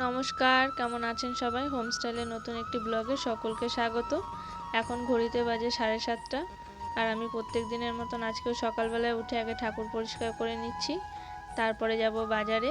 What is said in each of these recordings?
নমস্কার, কেমন আছেন সবাই? হোমস্টাইলের নতুন একটি ব্লগে সকলকে স্বাগত। এখন ঘড়িতে বাজে সাড়ে সাতটা আর আমি প্রত্যেক দিনের মতন আজকেও সকালবেলায় উঠে আগে ঠাকুর পরিষ্কার করে নিচ্ছি। তারপরে যাব বাজারে।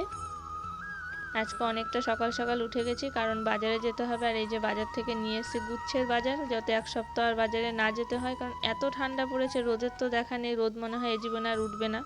আজকে অনেকটা সকাল সকাল উঠে গেছি, কারণ বাজারে যেতে হবে আর এই যে বাজার থেকে নিয়ে এসেছি গুচ্ছের বাজার, যাতে এক সপ্তাহ আর বাজারে না যেতে হয়, কারণ এত ঠান্ডা পড়েছে, রোদের তো দেখা নেই, রোদ মনে হয় এ জীবনে আর উঠবে না।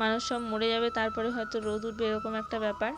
মানুষ সব মরে যাবে, তারপরে হয়তো রোদ উঠবে, এরকম একটা ব্যাপার।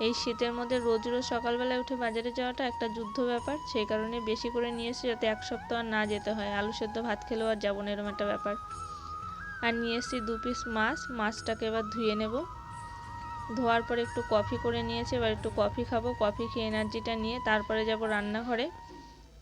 এই শীতের মধ্যে রোজ রোজ সকালবেলায় উঠে বাজারে যাওয়াটা একটা যুদ্ধ ব্যাপার। সেই কারণে বেশি করে নিয়ে এসেছি যাতে এক সপ্তাহ না যেতে হয়। আলু সেদ্ধ, ভাত খেলেও আর যাব না এরকম একটা ব্যাপার। আর নিয়ে এসেছি দু পিস মাছ। মাছটাকে এবার ধুয়ে নেব। ধোয়ার পরে একটু কফি করে নিয়েছি। এবার একটু কফি খাব। কফি খেয়ে এনার্জিটা নিয়ে তারপরে যাব রান্নাঘরে।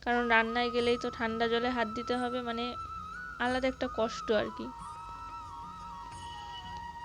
কারণ রান্নায় গেলেই তো ঠান্ডা জলে হাত দিতে হবে। মানে আলাদা একটা কষ্ট আর কি।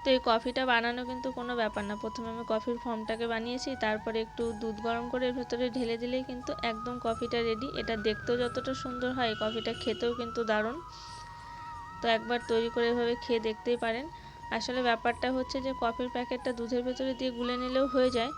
তো এই কফিটা বানানো কিন্তু কোনো ব্যাপার না। প্রথমে আমি কফির ফর্মটাকে বানিয়েছি, তারপরে একটু দুধ গরম করে এর ভেতরে ঢেলে দিলেই কিন্তু একদম কফিটা রেডি এটা দেখতেও যতটা সুন্দর হয়, কফিটা খেতেও কিন্তু দারুণ। তো একবার তৈরি করে এভাবে খেয়ে দেখতেই পারেন। আসলে ব্যাপারটা হচ্ছে যে, কফির প্যাকেটটা দুধের ভেতরে দিয়ে গুলে নিলেও হয়ে যায়।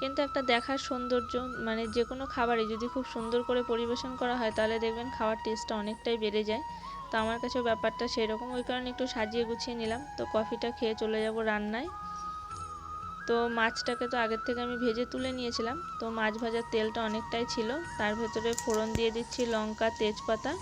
কিন্তু একটা দেখার সৌন্দর্য মানে যে কোনো খাবারই যদি খুব সুন্দর করে পরিবেশন করা হয়, তাহলে দেখবেন খাওয়ার টেস্টটা অনেকটাই বেড়ে যায়। তো আমার কাছেও ব্যাপারটা সেরকম। ওই কারণে একটু সাজিয়ে গুছিয়ে নিলাম। তো কফিটা খেয়ে চলে যাব রান্নায়। তো মাছটাকে তো আগের থেকে আমি ভেজে তুলে নিয়েছিলাম। তো মাছ ভাজার তেলটা অনেকটাই ছিল। তার ভেতরে ফোড়ন দিয়ে দিচ্ছি লঙ্কা, তেজপাতা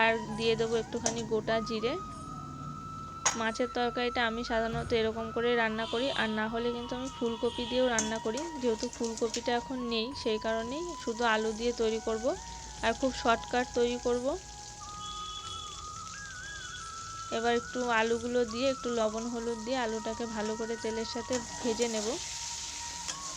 আর দিয়ে দেবো একটুখানি গোটা জিরে। মাছের তরকারিটা আমি সাধারণত এরকম করে রান্না করি। আর না হলে কিন্তু আমি ফুলকপি দিয়েও রান্না করি। যেহেতু ফুলকপিটা এখন নেই, সেই কারণেই শুধু আলু দিয়ে তৈরি করব। আর খুব শর্টকাট তৈরি করব। এবার একটু আলুগুলো দিয়ে, একটু লবণ, হলুদ দিয়ে আলুটাকে ভালো করে তেলের সাথে ভেজে নেব।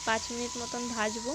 পাঁচ মিনিট মতন ভাজবো।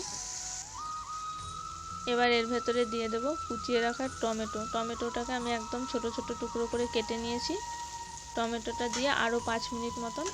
এবার এর ভেতরে দিয়ে দেব কুচিয়ে রাখা টমেটো। টমেটোটাকে আমি একদম ছোট ছোট টুকরো করে কেটে নিয়েছি। টমেটোটা দিয়ে আরও পাঁচ মিনিট মতন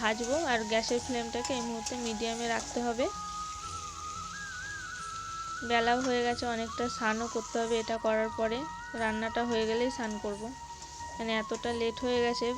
ভাজবো। আর গ্যাসের ফ্লেমটাকে এই মুহূর্তে মিডিয়ামে রাখতে হবে। বেলাও হয়ে গেছে, অনেকটা স্নানও করতে হবে। এটা করার পরে রান্নাটা হয়ে গেলেই স্নান করব। মানে এতটা লেট হয়ে গেছে।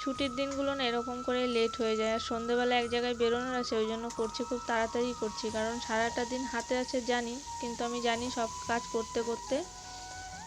ছুটির দিনগুলো না এরকম করে লেট হয়ে যায়। আর সন্ধেবেলা এক জায়গায় বেরোনোর আছে, ওই জন্য করছি, খুব তাড়াতাড়ি করছি। কারণ সারাটা দিন হাতে আছে জানি, কিন্তু আমি জানি সব কাজ করতে করতে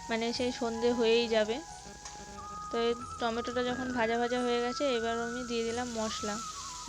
মানে সেই সন্ধে হয়েই যাবে। তো এই টমেটোটা যখন ভাজা ভাজা হয়ে গেছে, এবার আমি দিয়ে দিলাম মশলা।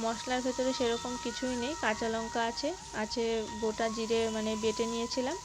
মশলার ভেতরে সেরকম কিছুই নেই, কাঁচা লঙ্কা আছে আছে গোটা জিরে মানে বেটে নিয়েছিলাম,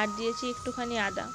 আর দিয়েছি একটুখানি আদা।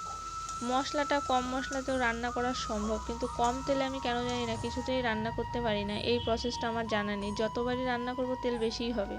মশলাটা, কম মশলাতেও রান্না করা সম্ভব, কিন্তু কম তেলে আমি কেন জানি না, কিছুতেই রান্না করতে পারি না। এই প্রসেসটা আমার জানা নেই। যতবারই রান্না করব, তেল বেশিই হবে।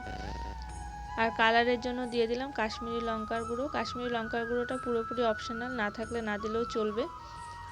আর কালারের জন্য দিয়ে দিলাম কাশ্মীরি লঙ্কার গুঁড়ো। কাশ্মীরি লঙ্কার গুঁড়োটা পুরোপুরি অপশনাল না থাকলে না দিলেও চলবে।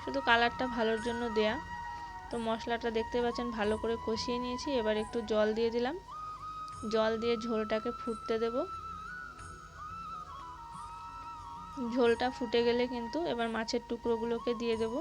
শুধু কালারটা ভালোর জন্য দেয়া। তো মশলাটা দেখতে পাচ্ছেন, ভালো করে কষিয়ে নিয়েছি। এবার একটু জল দিয়ে দিলাম। জল দিয়ে ঝোলটাকে ফুটতে দেব। ঝোলটা ফুটে গেলে কিন্তু এবার মাছের টুকরোগুলোকে দিয়ে দেব।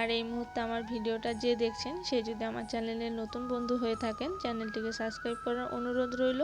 আর এই মুহূর্তে আমার ভিডিওটা যে দেখছেন, সে যদি আমার চ্যানেলের নতুন বন্ধু হয়ে থাকেন, চ্যানেলটিকে সাবস্ক্রাইব করার অনুরোধ রইল।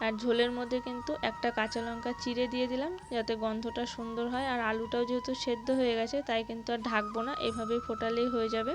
আর ঝোলের মধ্যে কিন্তু একটা কাঁচা লঙ্কা চিড়ে দিয়ে দিলাম, যাতে গন্ধটা সুন্দর হয়। আর আলুটাও যেহেতু সেদ্ধ হয়ে গেছে, তাই কিন্তু আর ঢাকবো না, এভাবেই ফোটালেই হয়ে যাবে।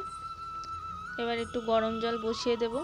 এবার একটু গরম জল বসিয়ে দেব।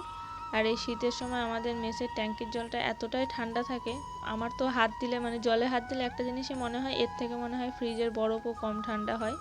আর এই শীতের সময় আমাদের মেসের ট্যাঙ্কির জলটা এতটাই ঠান্ডা থাকে, আমার তো হাত দিলে মানে জলে হাত দিলে একটা জিনিসই মনে হয়, এর থেকে মনে হয় ফ্রিজের বরফও কম ঠান্ডা হয়।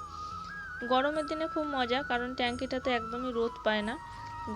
গরমের দিনে খুব মজা, কারণ ট্যাঙ্কিটাতে একদমই রোদ পায় না।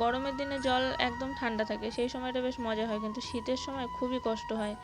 গরমের দিনে জল একদম ঠান্ডা থাকে, সেই সময়টা বেশ মজা হয়, কিন্তু শীতের সময় খুবই কষ্ট হয়।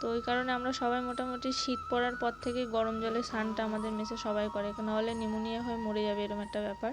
তো ওই কারণে আমরা সবাই মোটামুটি শীত পড়ার পর থেকে গরম জলে স্নানটা আমাদের মেসে সবাই করে, নাহলে নিমোনিয়া হয়ে মরে যাবে এরকম একটা ব্যাপার।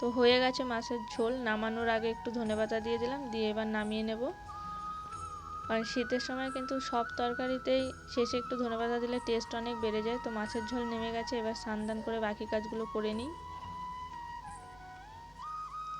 তো হয়ে গেছে মাছের ঝোল। নামানোর আগে একটু ধনেপাতা দিয়ে দিলাম, দিয়ে এবার নামিয়ে নেব। আর শীতের সময় কিন্তু সব তরকারিতেই শেষে একটু ধনেপাতা দিলে টেস্ট অনেক বেড়ে যায়। তো মাছের ঝোল নেমে গেছে, এবার স্নান করে বাকি কাজগুলো করে নিই।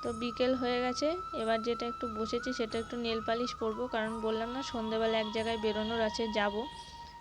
তো বিকেল হয়ে গেছে, এবার যেটা একটু বসেছি সেটা একটু নেল পালিশ পরবো কারণ বললাম না, সন্ধেবেলা এক জায়গায় বেরোনোর আছে, যাব।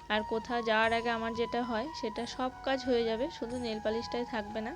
আর কোথাও যাওয়ার আগে আমার যেটা হয়, সেটা সব কাজ হয়ে যাবে, শুধু নেল পালিশটাই থাকবে না।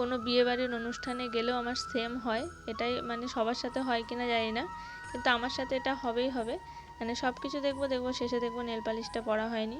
কোনো বিয়েবাড়ির অনুষ্ঠানে গেলেও আমার সেম হয়। এটাই মানে সবার সাথে হয় কিনা জানি না। কিন্তু আমার সাথে এটা হবেই হবে। মানে সব কিছু দেখব দেখব, শেষে দেখব নেল পালিশটা পরা হয়নি।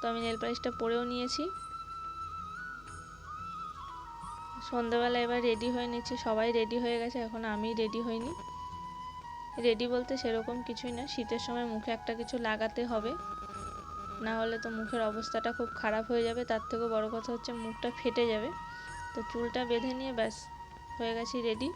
তো আমি নেল পালিশটা পরেও নিয়েছি। সন্ধ্যাবেলা এবার রেডি হয়ে নিচ্ছি। সবাই রেডি হয়ে গেছে, এখন আমি রেডি হইনি। রেডি বলতে সেরকম কিছুই না। শীতের সময় মুখে একটা কিছু লাগাতে হবে। না হলে তো মুখের অবস্থাটা খুব খারাপ হয়ে যাবে। তার থেকেও বড় কথা হচ্ছে মুখটা ফেটে যাবে। তো চুলটা বেঁধে নিয়ে ব্যাস, হয়ে গেছি রেডি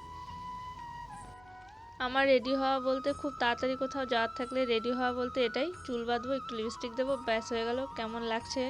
আমার রেডি হওয়া বলতে খুব তাড়াতাড়ি কোথাও যাওয়ার থাকলে রেডি হওয়া বলতে এটাই। চুল বাঁধবো, একটু লিপস্টিক দেবো, ব্যাস হয়ে গেল। কেমন লাগছে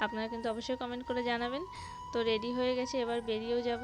আপনারা কিন্তু অবশ্যই কমেন্ট করে জানাবেন। তো রেডি হয়ে গেছে, এবার বেরিয়েও যাব।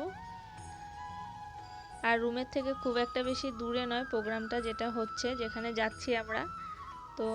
আর রুমের থেকে খুব একটা বেশি দূরে নয়, প্রোগ্রামটা যেটা হচ্ছে, যেখানে যাচ্ছি আমরা। তো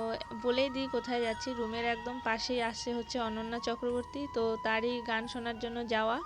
বলেই দিই কোথায় যাচ্ছি। রুমের একদম পাশেই আসছে হচ্ছে অনন্যা চক্রবর্তী। তো তারই গান শোনার জন্য যাওয়া।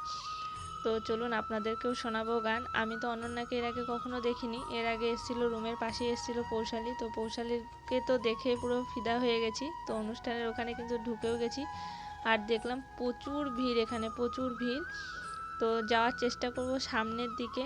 তো চলুন আপনাদেরকেও শোনাবো গান। আমি তো অনন্যাকে এর আগে কখনো দেখিনি। এর আগে এসেছিল, রুমের পাশেই এসেছিল পৌশালী। তো পৌশালীকে তো দেখে পুরো ফিদা হয়ে গেছি। তো অনুষ্ঠানের ওখানে কিন্তু ঢুকেও গেছি। আর দেখলাম প্রচুর ভিড় এখানে, প্রচুর ভিড়। তো যাওয়ার চেষ্টা করব সামনের দিকে।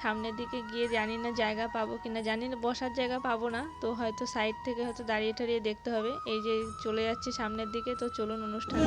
সামনের দিকে গিয়ে জানি না জায়গা পাবো কিনা। জানি না বসার জায়গা পাবো না। তো হয়তো সাইড থেকে হয়তো দাঁড়িয়ে টাড়িয়ে দেখতে হবে। এই যে চলে যাচ্ছি সামনের দিকে। তো চলুন অনুষ্ঠান।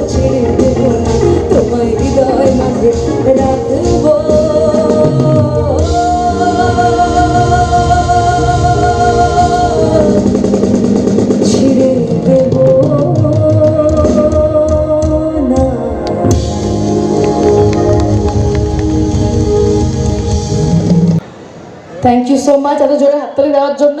সো মাচ এত জোরে হাততালি দেওয়ার জন্য।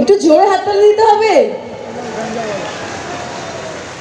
একটু জোরে হাততালি দিতে হবে?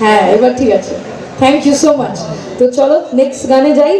হ্যাঁ এবার ঠিক আছে। থ্যাংক ইউ সো মাচ তো চলো নেক্সট গানে যাই।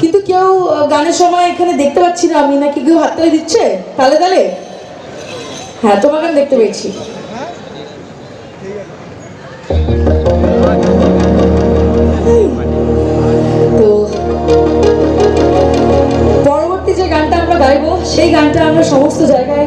কিন্তু কেউ গানের সময় এখানে দেখতে পাচ্ছি না, আমি নাকি কেউ হাততালি দিচ্ছে? তালে তালে? হ্যাঁ তোমাকে আমি দেখতে পেয়েছি। গাইবো, সেই গানটা আমরা সমস্ত জায়গায়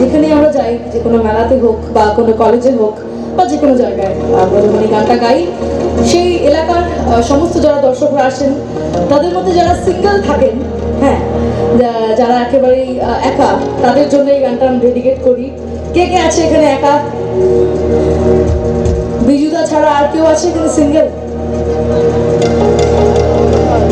যেখানে আমরা যাই, যে কোনো মেলাতে হোক বা কোনো কলেজে হোক বা যে কোনো জায়গায় আমরা যখন এই গানটা গাই, সেই এলাকার সমস্ত যারা দর্শকরা আসেন, তাদের মধ্যে যারা সিঙ্গেল থাকেন হ্যাঁ যারা একেবারেই একা, তাদের জন্য এই গানটা আমি ডেডিকেট করি। কে কে আছে এখানে একা? বিজুদা ছাড়া আর কেউ আছে এখানে সিঙ্গেল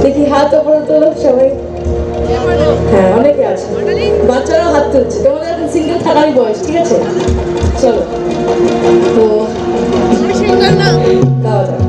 দেখি হাত ওপরে তোলো সবাই। হ্যাঁ অনেকে আছে। বাচ্চারাও হাত তুলছে। তোমাদের এখন সিঙ্গেল থাকারই বয়স ঠিক আছে? চলো। তো যাক।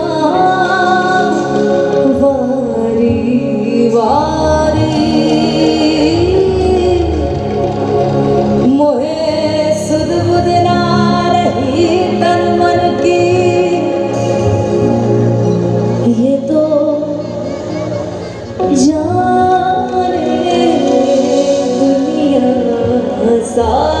서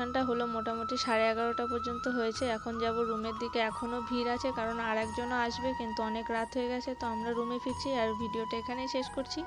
অনুষ্ঠানটা হলো মোটামুটি সাড়ে এগারোটা পর্যন্ত হয়েছে। এখন যাব রুমের দিকে। এখনও ভিড় আছে কারণ আর একজনও আসবে, কিন্তু অনেক রাত হয়ে গেছে। তো আমরা রুমে ফিরছি আর ভিডিওটা এখানেই শেষ করছি।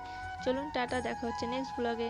চলুন, টাটা, দেখা হচ্ছে নেক্সট ব্লগে